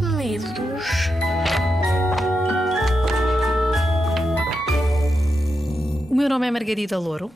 Livros. O meu nome é Margarida Louro,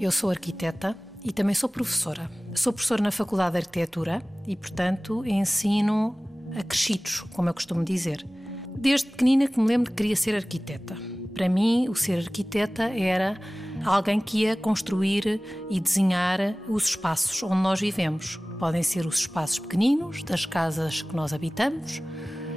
eu sou arquiteta e também sou professora. Sou professora na Faculdade de Arquitetura e, portanto, ensino a crescidos, como eu costumo dizer. Desde pequenina que me lembro que queria ser arquiteta. Para mim, o ser arquiteta era alguém que ia construir e desenhar os espaços onde nós vivemos. Podem ser os espaços pequeninos, das casas que nós habitamos,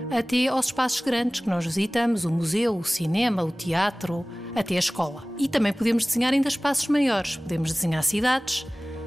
até aos espaços grandes que nós visitamos, o museu, o cinema, o teatro, até a escola. E também podemos desenhar ainda espaços maiores, podemos desenhar cidades,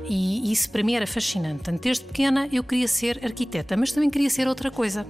e isso para mim era fascinante. Portanto, desde pequena eu queria ser arquiteta, mas também queria ser outra coisa.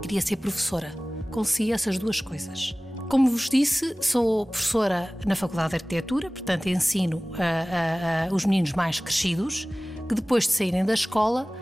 Queria ser professora. Consegui essas duas coisas. Como vos disse, sou professora na Faculdade de Arquitetura, portanto ensino a, a, a, os meninos mais crescidos que depois de saírem da escola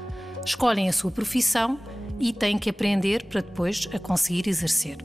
escolhem a sua profissão e têm que aprender para depois a conseguir exercer.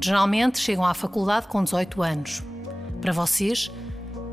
Geralmente chegam à faculdade com 18 anos. Para vocês,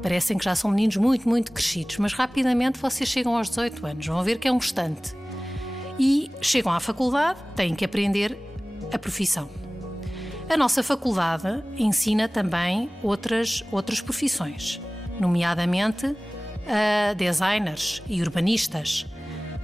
parecem que já são meninos muito, muito crescidos, mas rapidamente vocês chegam aos 18 anos. Vão ver que é um instante. E chegam à faculdade, têm que aprender a profissão. A nossa faculdade ensina também outras, outras profissões, nomeadamente a designers e urbanistas.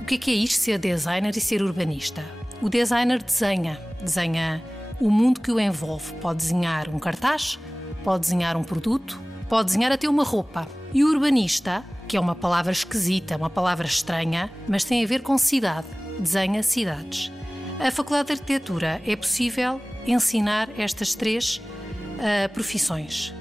O que é, que é isto ser designer e ser urbanista? O designer desenha, desenha o mundo que o envolve. Pode desenhar um cartaz, pode desenhar um produto, pode desenhar até uma roupa. E o urbanista, que é uma palavra esquisita, uma palavra estranha, mas tem a ver com cidade, desenha cidades. A Faculdade de Arquitetura é possível ensinar estas três uh, profissões.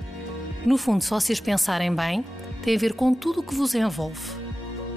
No fundo, se vocês pensarem bem, tem a ver com tudo o que vos envolve.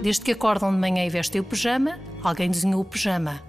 Desde que acordam de manhã e vestem o pijama, alguém desenhou o pijama.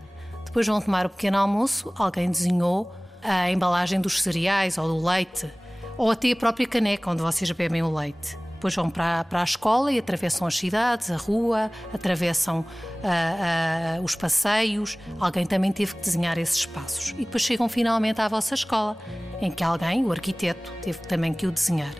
Depois vão tomar o pequeno almoço, alguém desenhou a embalagem dos cereais ou do leite, ou até a própria caneca onde vocês bebem o leite. Depois vão para, para a escola e atravessam as cidades, a rua, atravessam uh, uh, os passeios. Alguém também teve que desenhar esses espaços. E depois chegam finalmente à vossa escola, em que alguém, o arquiteto, teve também que o desenhar.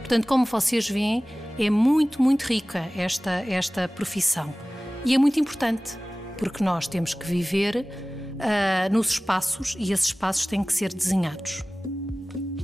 Portanto, como vocês veem, é muito, muito rica esta, esta profissão. E é muito importante, porque nós temos que viver uh, nos espaços e esses espaços têm que ser desenhados.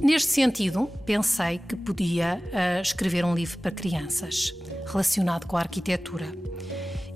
Neste sentido, pensei que podia uh, escrever um livro para crianças relacionado com a arquitetura.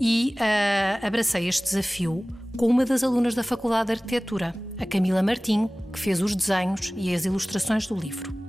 E uh, abracei este desafio com uma das alunas da Faculdade de Arquitetura, a Camila Martim, que fez os desenhos e as ilustrações do livro.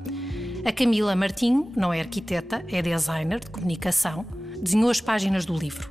A Camila Martim não é arquiteta, é designer de comunicação, desenhou as páginas do livro,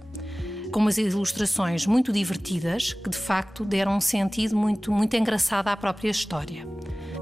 com umas ilustrações muito divertidas que de facto deram um sentido muito, muito engraçado à própria história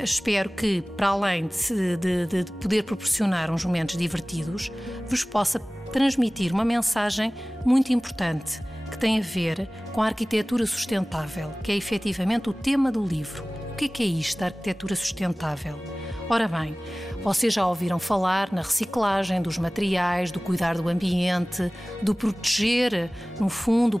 espero que, para além de, de, de, poder proporcionar uns momentos divertidos, vos possa transmitir uma mensagem muito importante que tem a ver com a arquitetura sustentável, que é efetivamente o tema do livro. O que é, que é isto, a arquitetura sustentável? Ora bem, vocês já ouviram falar na reciclagem dos materiais, do cuidar do ambiente, do proteger, no fundo, o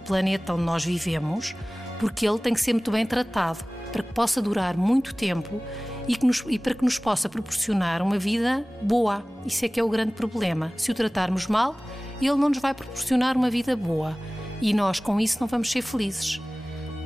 planeta onde nós vivemos, porque ele tem que ser muito bem tratado para que possa durar muito tempo e, nos, e, para que nos possa proporcionar uma vida boa. Isso é que é o grande problema. Se o tratarmos mal, ele não nos vai proporcionar uma vida boa e nós com isso não vamos ser felizes.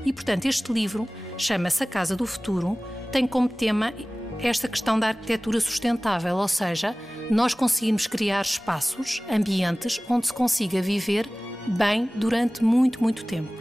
E portanto, este livro chama-se A Casa do Futuro, tem como tema esta questão da arquitetura sustentável, ou seja, nós conseguimos criar espaços, ambientes onde se consiga viver bem durante muito, muito tempo.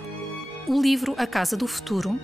O livro A Casa do Futuro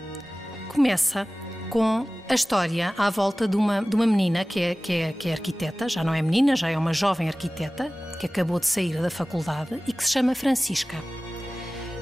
começa com a história à volta de uma, de uma menina que é, que, é, que é arquiteta, já não é menina, já é uma jovem arquiteta, que acabou de sair da faculdade e que se chama Francisca.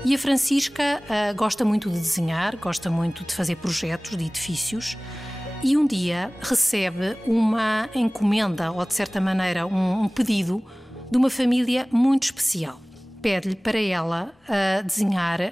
E a Francisca uh, gosta muito de desenhar, gosta muito de fazer projetos de edifícios e um dia recebe uma encomenda, ou de certa maneira um, um pedido, de uma família muito especial. Pede-lhe para ela uh, desenhar uh,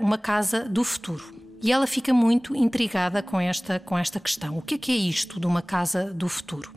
uma casa do futuro. E ela fica muito intrigada com esta, com esta questão. O que é, que é isto de uma casa do futuro?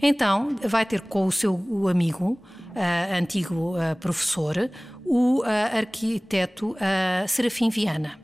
Então, vai ter com o seu amigo, uh, antigo professor, o arquiteto Serafim Viana,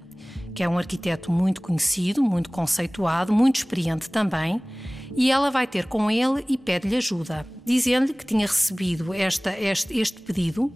que é um arquiteto muito conhecido, muito conceituado, muito experiente também, e ela vai ter com ele e pede-lhe ajuda, dizendo-lhe que tinha recebido esta, este, este pedido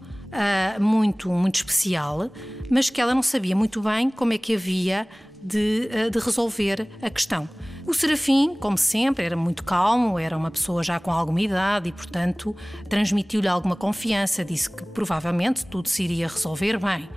muito, muito especial mas que ela não sabia muito bem como é que havia de, eh, de resolver a questão. O Serafim, como sempre, era muito calmo, era uma pessoa já com alguma idade e, portanto, transmitiu-lhe alguma confiança, disse que provavelmente tudo se iria resolver bem.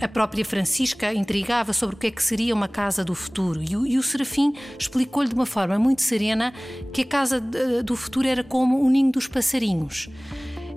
A própria Francisca intrigava sobre o que é que seria uma casa do futuro e o, e o Serafim explicou-lhe de uma forma muito serena que a casa do futuro era como o ninho dos passarinhos.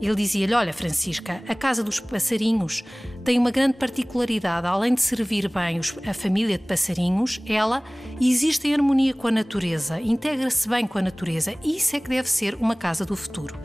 Ele dizia-lhe: Olha, Francisca, a Casa dos Passarinhos tem uma grande particularidade. Além de servir bem a família de passarinhos, ela existe em harmonia com a natureza, integra-se bem com a natureza. E isso é que deve ser uma casa do futuro.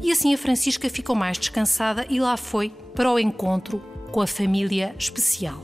E assim a Francisca ficou mais descansada e lá foi para o encontro com a família especial.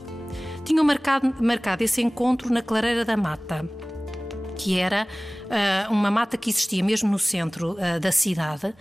Tinham marcado, marcado esse encontro na Clareira da Mata que era uh, uma mata que existia mesmo no centro uh, da cidade, uh,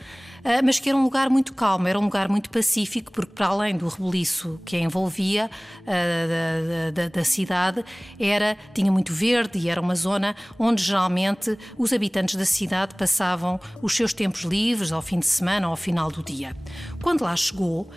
mas que era um lugar muito calmo, era um lugar muito pacífico, porque para além do rebuliço que a envolvia da, da, da, cidade, era, tinha muito verde e era uma zona onde geralmente os habitantes da cidade passavam os seus tempos livres ao fim de semana ou ao final do dia. Quando lá chegou,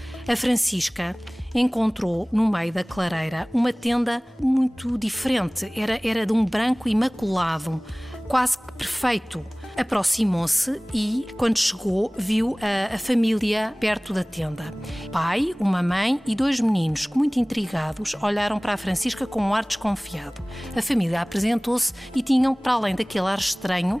a Francisca encontrou no meio da clareira uma tenda muito diferente. Era, era de um branco imaculado, quase que perfeito. Aproximou-se e, quando chegou, viu a, a, família perto da tenda. Pai, uma mãe e dois meninos, que, muito intrigados, olharam para a Francisca com um ar desconfiado. A família apresentou-se e tinham, para além daquele ar estranho,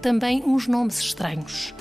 também uns nomes estranhos.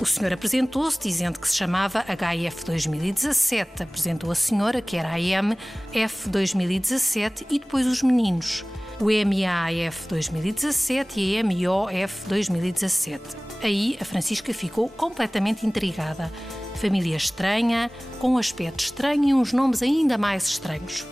O senhor apresentou-se dizendo que se chamava HF 2017, apresentou a senhora que era a MF 2017 e depois os meninos, o MAF 2017 e a MOF 2017. Aí a Francisca ficou completamente intrigada. Família estranha, com um aspecto estranho e uns nomes ainda mais estranhos.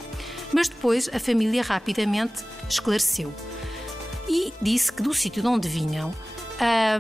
Mas depois a família rapidamente esclareceu e disse que do sítio de onde vinham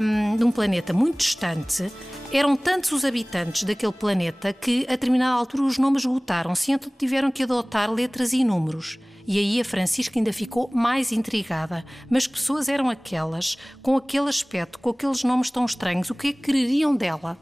um, de um planeta muito distante, eram tantos os habitantes daquele planeta que, a determinada altura, os nomes esgotaram-se então tiveram que adotar letras e números. E aí a Francisca ainda ficou mais intrigada. Mas que pessoas eram aquelas, com aquele aspecto, com aqueles nomes tão estranhos? O que é que queriam dela?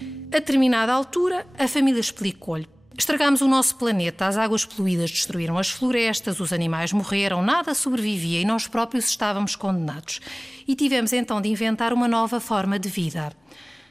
A determinada altura, a família explicou-lhe Estragámos o nosso planeta, as águas poluídas destruíram as florestas, os animais morreram, nada sobrevivia e nós próprios estávamos condenados. E tivemos então de inventar uma nova forma de vida.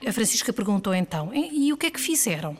A Francisca perguntou então: e o que é que fizeram?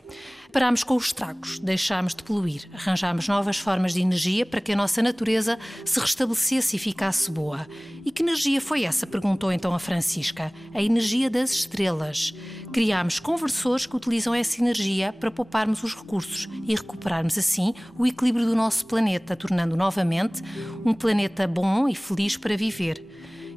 Parámos com os estragos, deixámos de poluir, arranjámos novas formas de energia para que a nossa natureza se restabelecesse e ficasse boa. E que energia foi essa? perguntou então a Francisca. A energia das estrelas. Criámos conversores que utilizam essa energia para pouparmos os recursos e recuperarmos assim o equilíbrio do nosso planeta, tornando novamente um planeta bom e feliz para viver.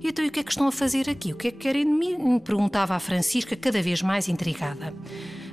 E então, o que é que estão a fazer aqui? O que é que querem de mim? Perguntava a Francisca, cada vez mais intrigada.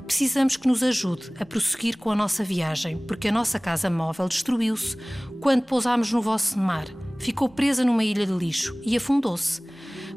Precisamos que nos ajude a prosseguir com a nossa viagem, porque a nossa casa móvel destruiu-se quando pousámos no vosso mar. Ficou presa numa ilha de lixo e afundou-se.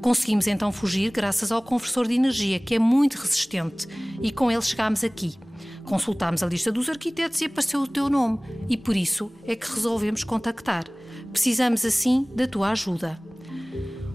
Conseguimos então fugir graças ao conversor de energia, que é muito resistente, e com ele chegámos aqui. Consultámos a lista dos arquitetos e apareceu o teu nome, e por isso é que resolvemos contactar. Precisamos assim da tua ajuda.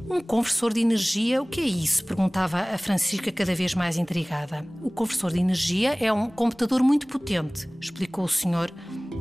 Um conversor de energia, o que é isso? Perguntava a Francisca, cada vez mais intrigada. O conversor de energia é um computador muito potente, explicou o senhor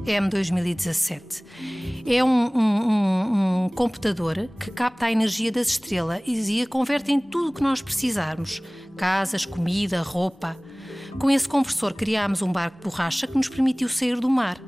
M2017. É um, um, um, um computador que capta a energia das estrelas e a converte em tudo o que nós precisarmos: casas, comida, roupa. Com esse conversor criámos um barco de borracha que nos permitiu sair do mar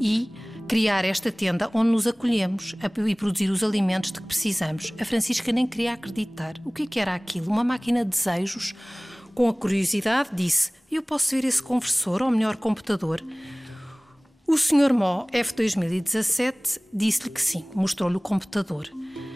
e criar esta tenda onde nos acolhemos e produzir os alimentos de que precisamos. A Francisca nem queria acreditar. O que, é que era aquilo? Uma máquina de desejos? Com a curiosidade, disse: Eu posso ver esse conversor, ou melhor, computador? O Sr. Mó, F2017, disse-lhe que sim, mostrou-lhe o computador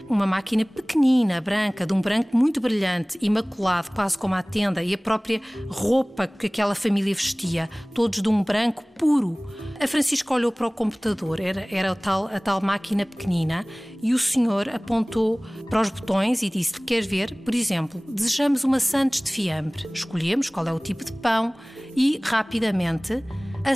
uma máquina pequenina, branca, de um branco muito brilhante, imaculado, quase como a tenda, e a própria roupa que aquela família vestia, todos de um branco puro. A Francisca olhou para o computador, era, era a, tal, a tal máquina pequenina, e o senhor apontou para os botões e disse-lhe: Quer ver? Por exemplo, desejamos uma Santos de fiambre. Escolhemos qual é o tipo de pão e, rapidamente, a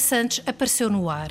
Santos apareceu no ar.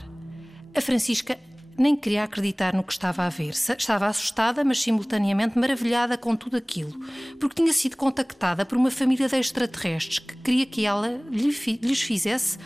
A Francisca nem queria acreditar no que estava a ver. Estava assustada, mas simultaneamente maravilhada com tudo aquilo, porque tinha sido contactada por uma família de extraterrestres que queria que ela lhes fizesse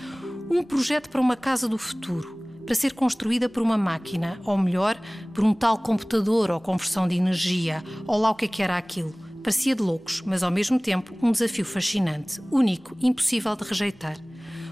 um projeto para uma casa do futuro. para ser construída por uma máquina, ou melhor, por um tal computador ou conversão de energia, ou lá o que, é que era aquilo. Parecia de loucos, mas ao mesmo tempo um desafio fascinante, único, impossível de rejeitar.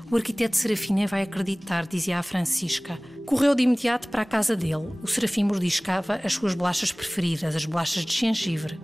O arquiteto Serafim vai acreditar, dizia a Francisca. Correu de imediato para a casa dele. O Serafim mordiscava as suas bolachas preferidas, as bolachas de gengibre,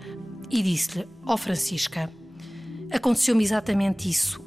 e disse-lhe: Ó oh, Francisca, aconteceu-me exatamente isso.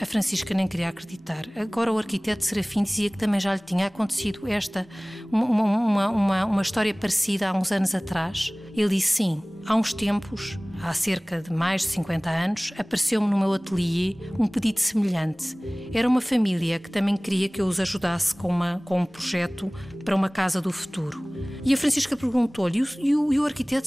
A Francisca nem queria acreditar. Agora o arquiteto Serafim dizia que também já lhe tinha acontecido esta, uma, uma, uma, uma história parecida há uns anos atrás. Ele disse sim, há uns tempos, há cerca de mais de 50 anos, apareceu-me no meu ateliê um pedido semelhante. Era uma família que também queria que eu os ajudasse com, uma, com um projeto para uma casa do futuro. E a Francisca perguntou-lhe, e, e, o arquiteto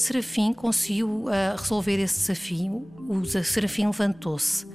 Serafim conseguiu uh, resolver esse desafio? O Serafim levantou-se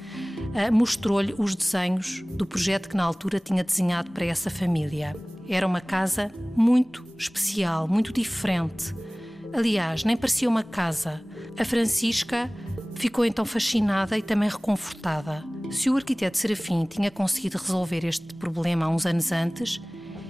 uh, mostrou-lhe os desenhos do projeto que na altura tinha desenhado para essa família. Era uma casa muito especial, muito diferente. Aliás, nem parecia uma casa. A Francisca ficou então fascinada e também reconfortada. Se o arquiteto Serafim tinha conseguido resolver este problema há uns anos antes,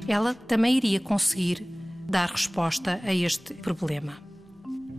ela também iria conseguir dar resposta a este problema.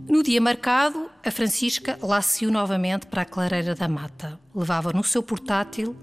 No dia marcado, a Francisca lá novamente para a clareira da mata. Levava no seu portátil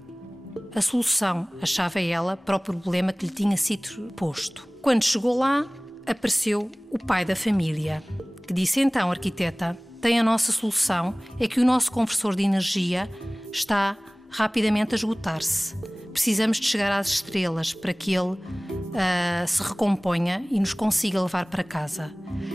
a solução, achava ela, para o problema que lhe tinha sido posto. Quando chegou lá, apareceu o pai da família, que disse: Então, arquiteta, tem a nossa solução, é que o nosso conversor de energia está rapidamente a esgotar-se. Precisamos de chegar às estrelas para que ele uh, se recomponha e nos consiga levar para casa.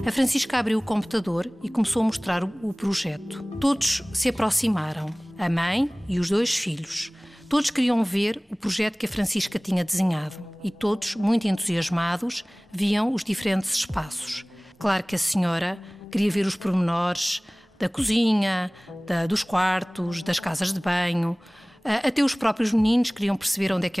A Francisca abriu o computador e começou a mostrar o projeto. Todos se aproximaram, a mãe e os dois filhos. Todos queriam ver o projeto que a Francisca tinha desenhado e todos, muito entusiasmados, viam os diferentes espaços. Claro que a senhora queria ver os pormenores da cozinha, da, dos quartos, das casas de banho. Até os próprios meninos queriam perceber onde é que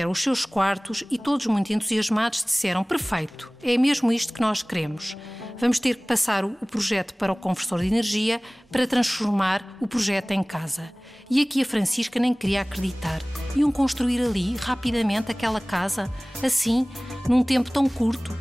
eram os seus quartos e todos muito entusiasmados disseram: perfeito, é mesmo isto que nós queremos vamos ter que passar o projeto para o conversor de energia para transformar o projeto em casa. E aqui a Francisca nem queria acreditar. Iam construir ali rapidamente aquela casa, assim, num tempo tão curto.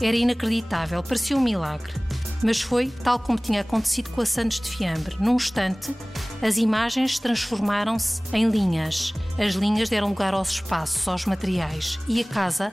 Era inacreditável, parecia um milagre. Mas foi tal como tinha acontecido com a Santos de Fiambre. Num instante, as imagens transformaram-se em linhas. As linhas deram lugar aos espaços, aos materiais. E a casa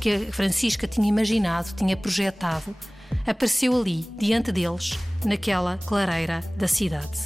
que a Francisca tinha imaginado, tinha projetado, apareceu ali, diante deles, naquela clareira da cidade.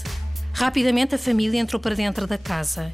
Rapidamente a família entrou para dentro da casa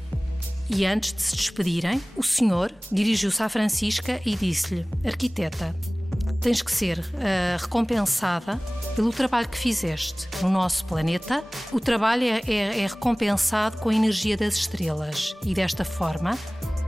e, antes de se despedirem, o senhor dirigiu-se à Francisca e disse-lhe: Arquiteta, tens que ser uh, recompensada pelo trabalho que fizeste no nosso planeta. O trabalho é, é, é recompensado com a energia das estrelas e, desta forma,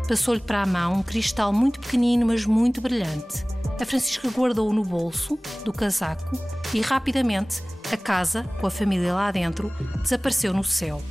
passou-lhe para a mão um cristal muito pequenino, mas muito brilhante a Francisca guardou no bolso do casaco e rapidamente a casa, com a família lá dentro, desapareceu no céu,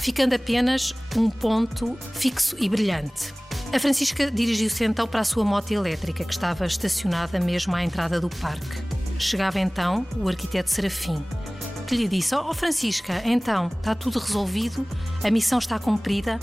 ficando apenas um ponto fixo e brilhante. A Francisca dirigiu-se então para a sua moto elétrica, que estava estacionada mesmo à entrada do parque. Chegava então o arquiteto Serafim, que lhe disse: Oh, Francisca, então, está tudo resolvido, a missão está cumprida.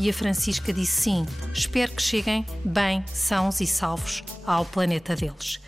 E a Francisca disse: Sim, espero que cheguem bem, sãos e salvos ao planeta deles.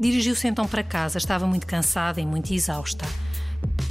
Dirigiu-se então para casa, estava muito cansada e muito exausta.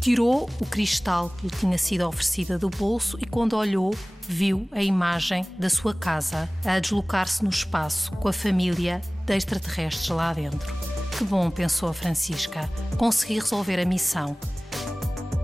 Tirou o cristal que lhe tinha sido oferecida do bolso e, quando olhou, viu a imagem da sua casa a deslocar-se no espaço com a família de extraterrestres lá dentro. Que bom, pensou a Francisca, consegui resolver a missão.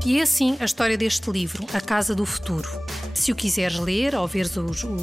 E é assim a história deste livro, A Casa do Futuro. Se o quiseres ler ou ver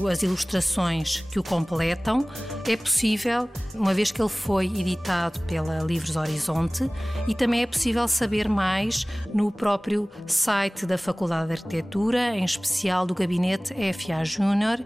as ilustrações que o completam, é possível, uma vez que ele foi editado pela Livros Horizonte, e também é possível saber mais no próprio site da Faculdade de Arquitetura, em especial do gabinete FA Júnior,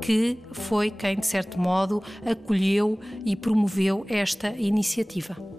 que foi quem, de certo modo, acolheu e promoveu esta iniciativa.